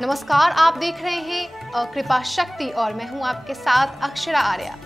नमस्कार, आप देख रहे हैं कृपा शक्ति और मैं हूँ आपके साथ अक्षरा आर्या।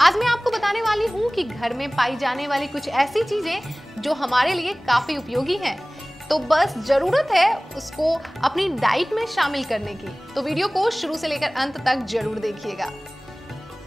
आज मैं आपको बताने वाली हूँ कि घर में पाई जाने वाली कुछ ऐसी चीज़ें जो हमारे लिए काफ़ी उपयोगी हैं। तो बस ज़रूरत है उसको अपनी डाइट में शामिल करने की। तो वीडियो को शुरू से लेकर अंत तक ज़रूर देखिएगा।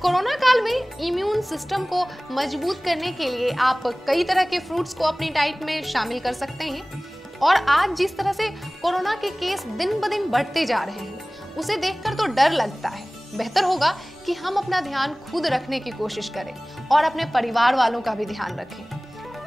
कोरोना काल में इम्यून सिस्टम को मज़बूत करने के लिए आप कई तरह के फ्रूट्स को अपनी डाइट में शामिल कर सकते हैं। और आज जिस तरह से कोरोना के केस दिन ब दिन बढ़ते जा रहे हैं, उसे देखकर तो डर लगता है। बेहतर होगा कि हम अपना ध्यान खुद रखने की कोशिश करें और अपने परिवार वालों का भी ध्यान रखें।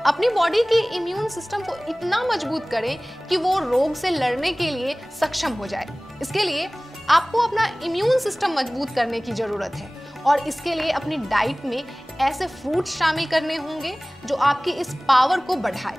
अपनी बॉडी की इम्यून सिस्टम को इतना मज़बूत करें कि वो रोग से लड़ने के लिए सक्षम हो जाए। इसके लिए आपको अपना इम्यून सिस्टम मज़बूत करने की ज़रूरत है और इसके लिए अपनी डाइट में ऐसे फ्रूट्स शामिल करने होंगे जो आपकी इस पावर को बढ़ाए।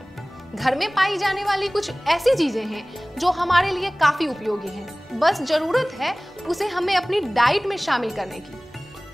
घर में पाई जाने वाली कुछ ऐसी चीज़ें हैं जो हमारे लिए काफ़ी उपयोगी हैं। बस ज़रूरत है उसे हमें अपनी डाइट में शामिल करने की।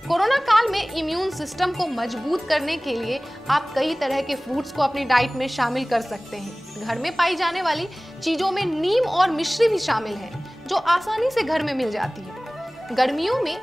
कोरोना काल में इम्यून सिस्टम को मज़बूत करने के लिए आप कई तरह के फ्रूट्स को अपनी डाइट में शामिल कर सकते हैं। घर में पाई जाने वाली चीज़ों में नीम और मिश्री भी शामिल है, जो आसानी से घर में मिल जाती है। गर्मियों में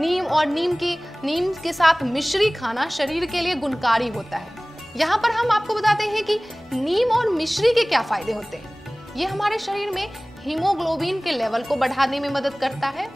नीम और नीम की, नीम के साथ मिश्री खाना शरीर के लिए गुणकारी होता है। यहाँ पर हम आपको बताते हैं कि नीम और मिश्री के क्या फ़ायदे होते हैं। ये हमारे शरीर में हीमोग्लोबिन के लेवल को बढ़ाने में मदद करता है।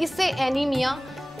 इससे एनीमिया,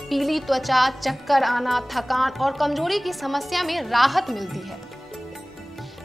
पीली त्वचा, चक्कर आना, थकान और कमज़ोरी की समस्या में राहत मिलती है।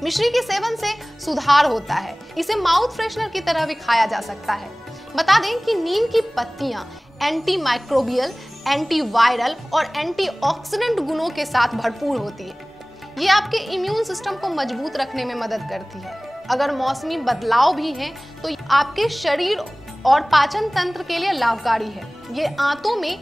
मिश्री के सेवन से सुधार होता है। इसे माउथ फ्रेशनर की तरह भी खाया जा सकता है। बता दें कि नीम की पत्तियाँ एंटी माइक्रोबियल एंटी वायरल और एंटीऑक्सीडेंट गुणों के साथ भरपूर होती है। ये आपके इम्यून सिस्टम को मज़बूत रखने में मदद करती है। अगर मौसमी बदलाव भी हैं तो आपके शरीर और पाचन तंत्र के लिए लाभकारी है। ये आंतों में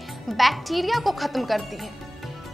बैक्टीरिया को खत्म करती है।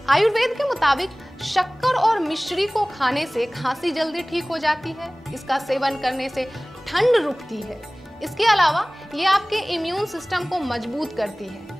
आयुर्वेद के मुताबिक शक्कर और मिश्री को खाने से खांसी जल्दी ठीक हो जाती है। इसका सेवन करने से ठंड रुकती है। इसके अलावा ये आपके इम्यून सिस्टम को मज़बूत करती है।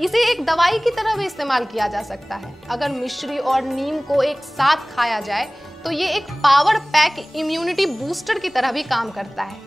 इसे एक दवाई की तरह भी इस्तेमाल किया जा सकता है। अगर मिश्री और नीम को एक साथ खाया जाए तो ये एक पावर पैक इम्यूनिटी बूस्टर की तरह भी काम करता है।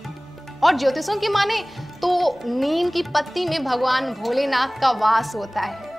और ज्योतिषों की माने तो नीम की पत्ती में भगवान भोलेनाथ का वास होता है।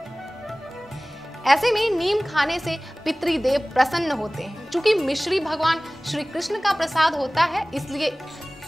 ऐसे में नीम खाने से पितृदेव प्रसन्न होते हैं। क्योंकि मिश्री भगवान श्री कृष्ण का प्रसाद होता है, इसलिए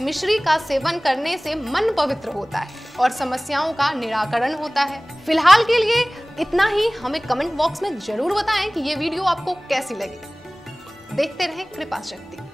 मिश्री का सेवन करने से मन पवित्र होता है और समस्याओं का निराकरण होता है। फ़िलहाल के लिए इतना ही। हमें कमेंट बॉक्स में ज़रूर बताएँ कि ये वीडियो आपको कैसी लगी। देखते रहें कृपा शक्ति